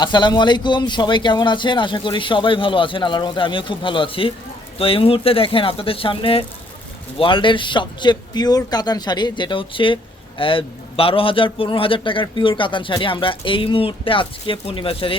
আসসালামু আলাইকুম, সবাই কেমন আছেন? আশা করি সবাই ভালো আছেন, আল্লাহর মধ্যে আমিও খুব ভালো আছি। তো এই মুহূর্তে দেখেন আপনাদের সামনে ওয়ার্ল্ডের সবচেয়ে পিওর কাতান শাড়ি, যেটা হচ্ছে বারো হাজার, পনেরো হাজার টাকার পিওর কাতান শাড়ি। আমরা এই মুহূর্তে আজকে পূর্ণিমা শাড়ি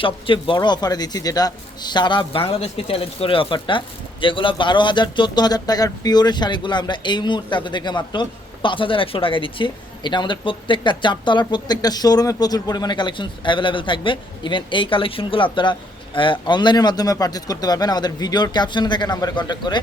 সবচেয়ে বড় অফারে দিচ্ছি, যেটা সারা বাংলাদেশকে চ্যালেঞ্জ করে অফারটা যেগুলো বারো হাজার, চোদ্দ হাজার টাকার পিওরের শাড়িগুলো আমরা এই মুহূর্তে আপনাদেরকে মাত্র পাঁচ হাজার একশো টাকায় দিচ্ছি। এটা আমাদের প্রত্যেকটা চারতলার প্রত্যেকটা শোরুমে প্রচুর পরিমাণে কালেকশন অ্যাভেলেবেল থাকবে। ইভেন এই কালেকশনগুলো আপনারা অনলাইনের মাধ্যমে পারচেস করতে পারবেন। আমাদের ভিডিওর ক্যাপশনে থাকা নাম্বারে কন্ট্যাক্ট করে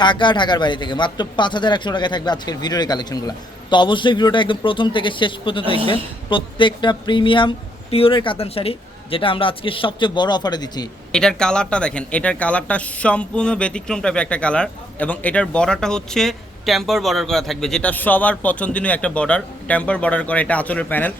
ঢাকা, ঢাকার বাইরে থেকে। মাত্র পাঁচ হাজার একশো টাকায় থাকবে আজকের ভিডিওর কালেকশনগুলো তো অবশ্যই ভিডিওটা একদম প্রথম থেকে শেষ পর্যন্ত দেখবেন। প্রত্যেকটা প্রিমিয়াম পিওরের কাতান শাড়ি, যেটা আমরা আজকে সবচেয়ে বড় অফারে দিচ্ছি। এটার কালারটা দেখেন। এটার কালারটা সম্পূর্ণ ব্যতিক্রম টাইপের একটা কালার এবং এটার বর্ডারটা হচ্ছে টেম্পার বর্ডার করা থাকবে, যেটা সবার পছন্দনীয় একটা বর্ডার টেম্পার বর্ডার করা, এটা আঁচলের প্যানেল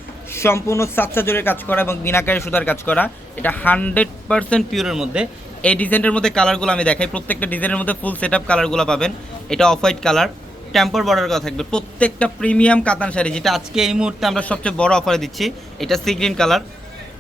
সম্পূর্ণ সাতসা জোরের কাজ করা এবং মিনাকারি সুতার কাজ করা, এটা হান্ড্রেড পার্সেন্ট পিওরের মধ্যে। এই ডিজাইনের মধ্যে কালারগুলো আমি দেখাই, প্রত্যেকটা ডিজাইনের মধ্যে ফুল সেট আপ কালারগুলো পাবেন, এটা off white colour temple border করা থাকবে। প্রত্যেকটা প্রিমিয়াম কাতান শাড়ি, যেটা আজকে এই মুহূর্তে আমরা সবচেয়ে বড় অফারে দিচ্ছি, এটা সি গ্রিন কালার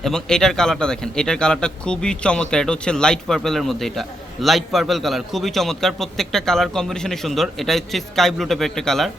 এবং এটার কালারটা দেখেন, এটার কালারটা খুবই চমৎকার, এটা হচ্ছে লাইট পার্পেলের মধ্যে এটা। লাইট পার্পেল কালার, খুবই চমৎকার। প্রত্যেকটা কালার কম্বিনেশনই সুন্দর। এটা হচ্ছে স্কাই ব্লু টাইপের একটা কালার।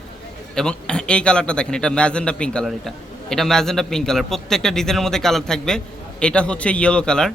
এবং এই কালারটা দেখেন, এটা ম্যাজেন্ডা পিঙ্ক কালার এটা। এটা ম্যাজেন্ডা পিঙ্ক কালার। প্রত্যেকটা ডিজাইনের মধ্যে কালার থাকবে। এটা হচ্ছে ইয়েলো কালার।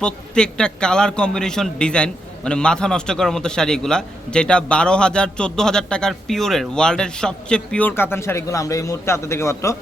প্রত্যেকটা কালার কম্বিনেশন ডিজাইন মানে মাথা নষ্ট করার মতো শাড়িগুলা যেটা বারো হাজার, চোদ্দ হাজার টাকার পিওরের, ওয়ার্ল্ডের সবচেয়ে পিওর কাতান শাড়িগুলো আমরা এই মুহূর্তে আপনাদেরকে মাত্র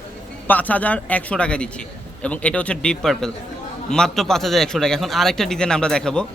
পাঁচ হাজার একশো টাকা দিচ্ছি। এবং এটা হচ্ছে ডিপ পার্পেল। মাত্র পাঁচ হাজার একশো টাকা। এখন আরেকটা ডিজাইন আমরা দেখাবো.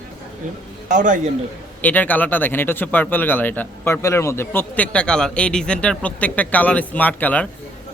এটার কালারটা দেখেন এটা হচ্ছে পার্পেল কালার এটা। পার্পেলের মধ্যে প্রত্যেকটা কালার এই ডিজাইনটার প্রত্যেকটা কালার স্মার্ট কালার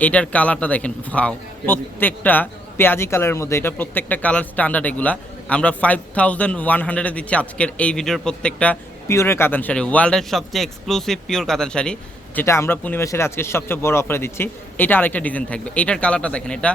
এটার কালারটা দেখেন ভাও প্রত্যেকটা পেঁয়াজি কালারের মধ্যে এটা প্রত্যেকটা কালার স্ট্যান্ডার্ড এগুলা। আমরা ফাইভ থাউজেন্ড ওয়ান হান্ড্রেডে দিচ্ছি আজকের এই ভিডিওর প্রত্যেকটা পিওরের কাতান শাড়ি। ওয়ার্ল্ডের সবচেয়ে এক্সক্লুসিভ পিওর কাতান শাড়ি যেটা আমরা পূর্ণিমা শাড়ি আজকে সবচেয়ে বড় অফারে দিচ্ছি। এটা আরেকটা ডিজাইন থাকবে। এটার কালারটা দেখেন এটা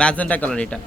ম্যাজেন্ডা কালার এটা।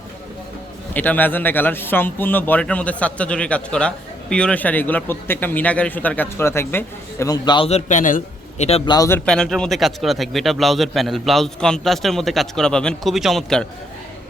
এটা ম্যাজেন্ডা কালার সম্পূর্ণ বডিটার মধ্যে সাতটা জরির কাজ করা। পিওরের শাড়ি, এগুলোর প্রত্যেকটা মিনাগারি সুতার কাজ করা থাকবে এবং ব্লাউজের প্যানেল, এটা ব্লাউজের প্যানেলটার মধ্যে কাজ করা থাকবে, এটা ব্লাউজের প্যানেল। ব্লাউজ কন্ট্রাস্টের মধ্যে কাজ করা পাবেন, খুবই চমৎকার।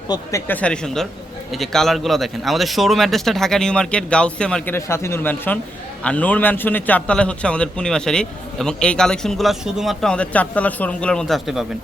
প্রত্যেকটা শাড়ি সুন্দর। এই যে কালারগুলো দেখেন, আমাদের শোরুম অ্যাড্রেসটা ঢাকা নিউ মার্কেট, গাউসিয়া মার্কেটের সাথে নূর ম্যানশন আর নূর ম্যানশনের চারতলায় হচ্ছে আমাদের পূর্ণিমা শাড়ি এবং এই কালেকশনগুলো শুধুমাত্র আমাদের চারতলা শোরুমগুলোর মধ্যে আসতে পাবেন।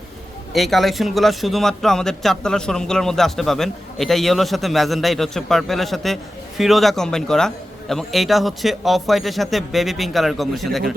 এই কালেকশনগুলো শুধুমাত্র আমাদের চারতলা শোরুমগুলোর মধ্যে আসতে পাবেন। এটা ইয়েলোর সাথে ম্যাজেন্ডা, এটা হচ্ছে পার্পেলের সাথে ফিরোজা কম্বাইন করা। এবং এইটা হচ্ছে অফ হোয়াইটের সাথে বেবি পিঙ্ক কালার কম্বিনেশন দেখেন।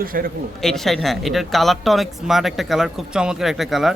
এই সাইড হ্যাঁ এটার কালারটা অনেক স্মার্ট একটা কালার খুব চমৎকার একটা কালার।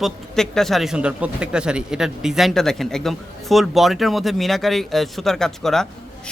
প্রত্যেকটা শাড়ি সুন্দর প্রত্যেকটা শাড়ি। এটার ডিজাইনটা দেখেন একদম ফুল বডিটার মধ্যে মিনাকারি সুতার কাজ করা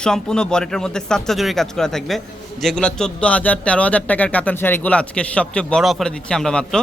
সম্পূর্ণ বডিটার মধ্যে সাতটা জরির কাজ করা থাকবে। যেগুলো চোদ্দ হাজার তেরো হাজার টাকার কাতান শাড়িগুলো আজকে সবচেয়ে বড় অফারে দিচ্ছি আমরা মাত্র।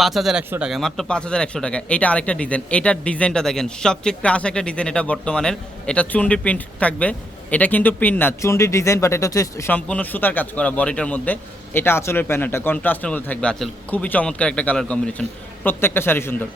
পাঁচ হাজার একশো টাকায় মাত্র পাঁচ হাজার একশো টাকায়। এটা আরেকটা ডিজাইন এটার ডিজাইনটা দেখেন সবচেয়ে ক্রাশ একটা ডিজাইন এটা বর্তমানের। এটা চুন্ডি প্রিন্ট থাকবে। এটা কিন্তু প্রিন্ট না চুন্ডির ডিজাইন বাট এটা হচ্ছে সম্পূর্ণ সুতার কাজ করা বডিটার মধ্যে। এটা আঁচলের প্যানেলটা কন্ট্রাস্টের মধ্যে থাকবে আঁচল। খুবই চমৎকার একটা কালার কম্বিনেশন প্রত্যেকটা শাড়ি সুন্দর।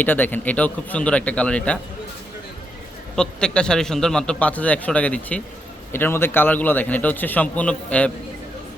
এটা দেখেন, এটাও খুব সুন্দর একটা কালার এটা। প্রত্যেকটা শাড়ি সুন্দর, মাত্র পাঁচ হাজার একশো টাকা দিচ্ছি। এটার মধ্যে কালারগুলো দেখেন, এটা হচ্ছে সম্পূর্ণ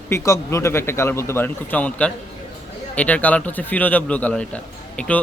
পিকক ব্লু টাইপ একটা কালার বলতে পারেন, খুব চমৎকার। এটার কালারটা হচ্ছে ফিরোজা ব্লু কালার এটা। একটু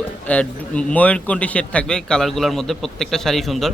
ময়ূরকণ্ঠী শেড থাকবে কালারগুলোর মধ্যে, প্রত্যেকটা শাড়ি সুন্দর।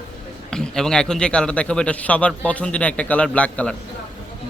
এবং এখন যে কালারটা দেখাবো, এটা সবার পছন্দের একটা কালার ব্ল্যাক কালার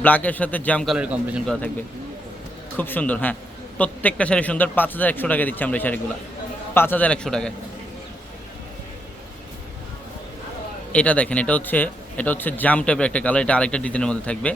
ব্ল্যাকের সাথে জাম কালারের কম্বিনেশন করা থাকবে। খুব সুন্দর হ্যাঁ। প্রত্যেকটা শাড়ি সুন্দর, পাঁচ হাজার একশো টাকা দিচ্ছি আমরা এই শাড়িগুলো। পাঁচ হাজার একশো টাকায়। এটা দেখেন, এটা হচ্ছে এটা হচ্ছে জাম টাইপের একটা কালার এটা আরেকটা ডিজাইনের মধ্যে থাকবে।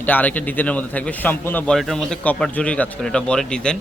এটা আরেকটা ডিজাইনের মধ্যে থাকবে, সম্পূর্ণ বডিটার মধ্যে কপার জরির কাজ করে, এটা বডির ডিজাইন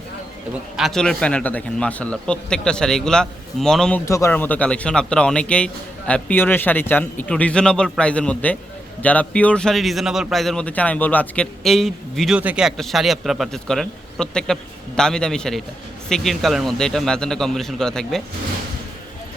এবং আঁচলের প্যানেলটা দেখেন মার্শাল্লাহ প্রত্যেকটা শাড়ি, এগুলা মনোমুগ্ধ করার মতো কালেকশন। আপনারা অনেকেই পিওরের শাড়ি চান, একটু রিজনেবল প্রাইসের মধ্যে। যারা পিওর শাড়ি রিজনেবল প্রাইসের মধ্যে চান, আমি বলব আজকের এই ভিডিও থেকে একটা শাড়ি আপনারা পারচেস করেন। প্রত্যেকটা দামি দামি শাড়ি এটা। সি কালারের মধ্যে এটা ম্যাজেন্টা কম্বিনেশন করা থাকবে।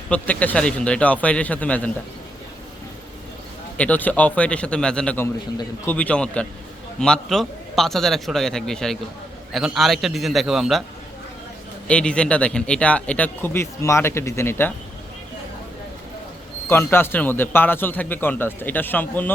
প্রত্যেকটা শাড়ি সুন্দর। এটা অফ হোয়াইটের সাথে ম্যাজেন্টা। এটা হচ্ছে অফ হোয়াইটের সাথে ম্যাজেন্টা কম্বিনেশন দেখেন, খুবই চমৎকার। মাত্র পাঁচ হাজার একশো টাকায় থাকবে এই শাড়িগুলো। এখন আরেকটা ডিজাইন দেখাবো আমরা। এই ডিজাইনটা দেখেন, এটা এটা খুবই স্মার্ট একটা ডিজাইন এটা। কন্ট্রাস্টের মধ্যে পার আঁচল থাকবে কন্ট্রাস্ট। এটা সম্পূর্ণ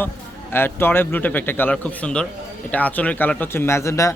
টরে ব্লু টাইপ একটা কালার খুব সুন্দর। এটা আঁচলের কালারটা হচ্ছে ম্যাজেন্ডা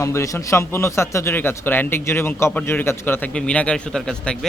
কম্বিনেশন সম্পূর্ণ সাচ্চা জরির কাজ করা অ্যান্টিক জরি এবং কপার জরির কাজ করা থাকবে, মিনাকারি সুতার কাজ থাকবে।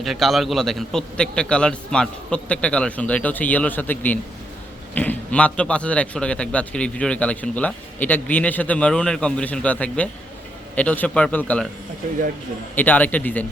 এটার কালারগুলো দেখেন, প্রত্যেকটা কালার স্মার্ট প্রত্যেকটা কালার সুন্দর। এটা হচ্ছে ইয়েলোর সাথে গ্রিন মাত্র পাঁচ হাজার একশো টাকা থাকবে আজকের এই ভিডিওর কালেকশনগুলো এটা গ্রিনের সাথে মারুনের কম্বিনেশন করা থাকবে। এটা হচ্ছে পার্পল কালার আচ্ছা একজন এটা আরেকটা ডিজাইন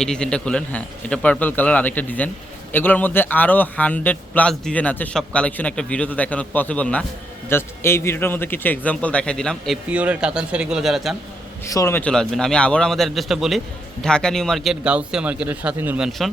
এই ডিজাইনটা খুলেন হ্যাঁ। এটা পার্পল কালার আরেকটা ডিজাইন এগুলোর মধ্যে আরও হান্ড্রেড প্লাস ডিজাইন আছে। সব কালেকশন একটা ভিডিওতে দেখানো পসিবল না। জাস্ট এই ভিডিওটার মধ্যে কিছু এক্সাম্পল দেখাই দিলাম। এই পিওরের কাতান শাড়িগুলো যারা চান শোরুমে চলে আসবেন। আমি আবার আমাদের অ্যাড্রেসটা বলি। ঢাকা নিউ মার্কেট গাউসিয়া মার্কেটের সাথে নূর ম্যানশন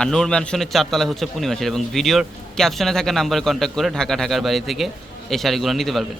আর নূর ম্যানশনের চারতলা হচ্ছে পূর্ণিমাসের এবং ভিডিওর ক্যাপশনে থাকা নাম্বারে কন্ট্যাক্ট করে ঢাকা ঢাকার বাড়ি থেকে এই শাড়িগুলো নিতে পারবেন।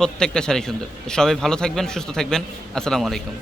প্রত্যেকটা শাড়ি সুন্দর। সবাই ভালো থাকবেন সুস্থ থাকবেন। আসসালামু আলাইকুম।